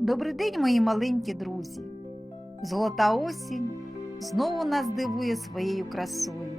Добрий день, мої маленькі друзі. Золота осінь знову нас дивує своєю красою.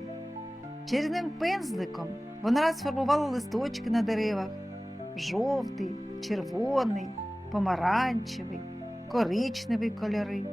Чарівним пензликом вона розфарбувала листочки на деревах: жовтий, червоний, помаранчевий, коричневий кольори.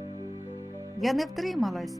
Я не втрималась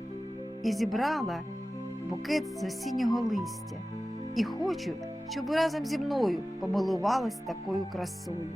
і зібрала букет з осіннього листя і хочу, щоб разом зі мною помилувались такою красою.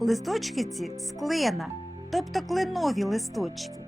Листочки ці з клена, тобто кленові листочки.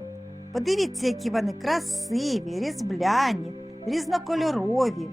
Подивіться, які вони красиві, різбляні, різнокольорові.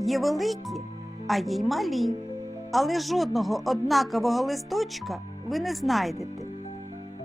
Є великі, а є й малі. Але жодного однакового листочка ви не знайдете.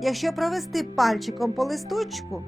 Якщо провести пальчиком по листочку,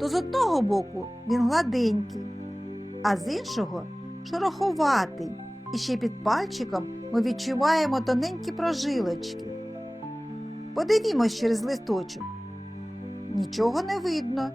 то з одного боку він гладенький, а з іншого шороховатий. І ще під пальчиком ми відчуваємо тоненькі прожилочки. Подивімось через листочок. Нічого не видно.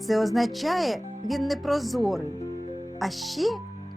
Це означає, він не прозорий. А ще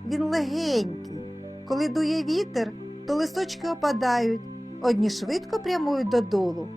він легенький. Коли дує вітер, то листочки опадають, одні швидко прямують додолу,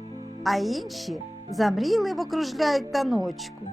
а інші замріливо кружляють таночку.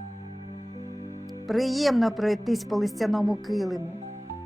Приємно пройтись по листяному килиму,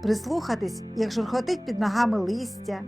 прислухатись, як шурхотить під ногами листя.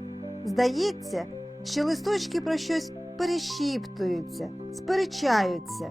Здається, що листочки про щось перешіптуються, сперечаються.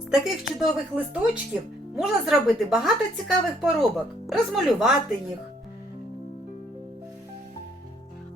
З таких чудових листочків можна зробити багато цікавих поробок, розмалювати їх.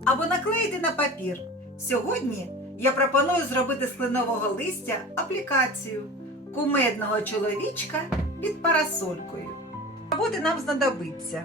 Або наклеїти на папір. Сьогодні я пропоную зробити з кленового листя аплікацію кумедного чоловічка під парасолькою. Роботи нам знадобиться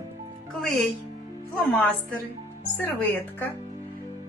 клей, фломастери, серветка.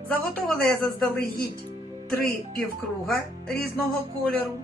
Заготовила я заздалегідь три півкруга різного кольору,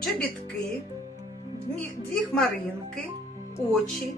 чобітки, дві- хмаринки, очі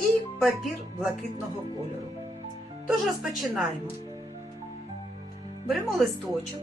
і папір блакитного кольору. Тож розпочинаємо. Беремо листочок,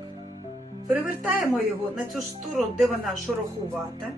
перевертаємо його на цю штуру, де вона шорохувата,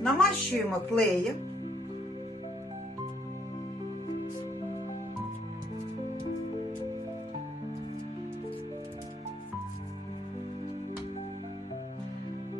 намащуємо клеєм.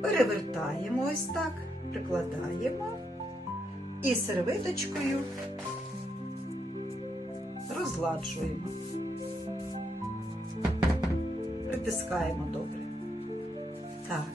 перевертаємо ось так, прикладаємо і серветочкою розгладжуємо. Притискаємо добре. Так.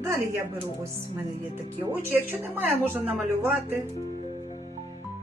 Далі я беру, ось в мене є такі очі. Якщо немає, можна намалювати.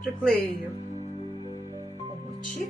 Приклеюю очі.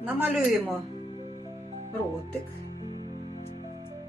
Намалюємо ротик.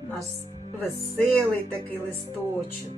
Нас веселий такий листочок.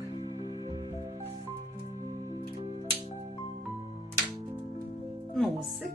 Носик.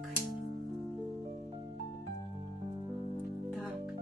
Так.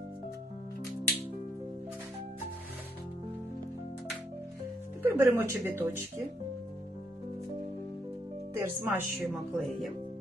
Тепер беремо чобіточки. Теж змащуємо клеєм.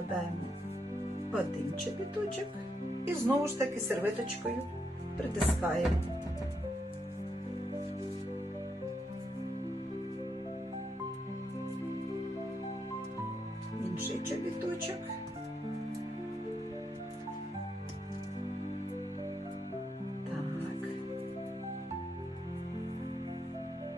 Прикладаємо в один чобіточок і знову ж таки серветочкою притискаємо. Інший чобіточок.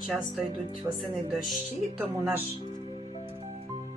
Часто йдуть восени дощі, тому наш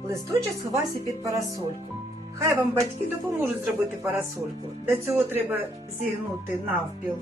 Листочок сховався під парасольку. Хай вам батьки допоможуть зробити парасольку. Для цього треба зігнути навпіл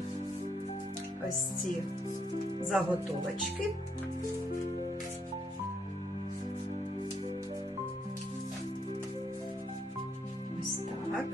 ось ці заготовочки. Ось так.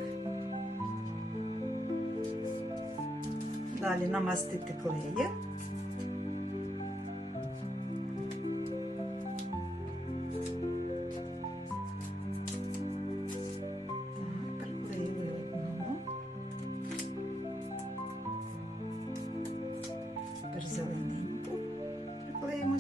Далі намастити клеєм.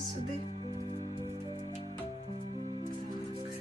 Сюди. Так.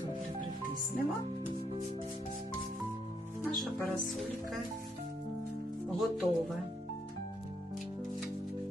Добре, притиснемо. Наша парасолька готова.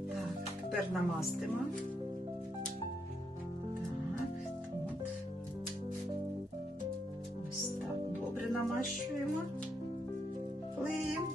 Так, тепер намастимо. Намащуємо. Клеїмо.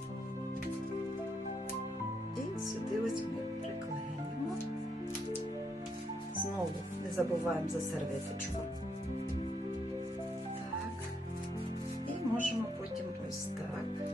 І сюди ось ми приклеїмо. Знову не забуваємо за серветочку. Так. І можемо потім ось так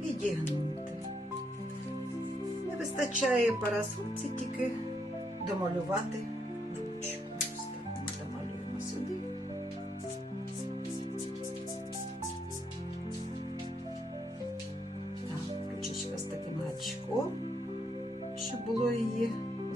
відігнути. Не вистачає парасольці тільки домалювати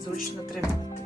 зручно тримати.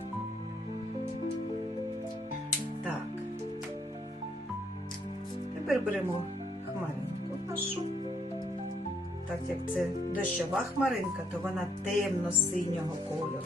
Так. Тепер беремо хмаринку нашу. Так як це дощова хмаринка, то вона темно-синього кольору.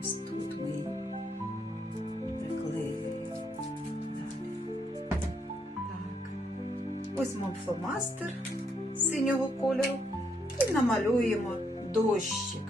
Ось тут ми її приклеюємо. Далі. Візьмемо фломастер синього кольору і намалюємо дощик.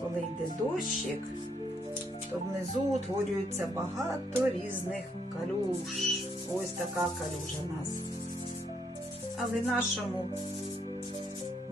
Коли йде дощик, то внизу утворюється багато різних калюж. Ось така калюжа у нас. Але нашому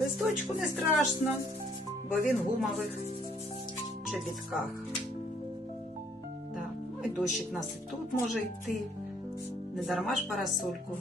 листочку не страшно, бо він в гумових чобітках. Ну і дощик нас і тут може йти. Не дарма ж парасольку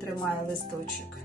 тримає листочок.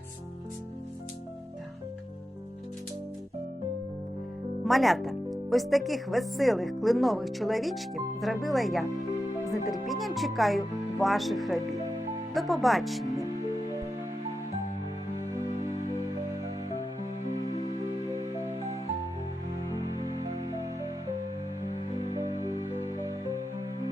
Малята, ось таких веселих клинових чоловічків зробила я. З нетерпінням чекаю ваших робіт. До побачення!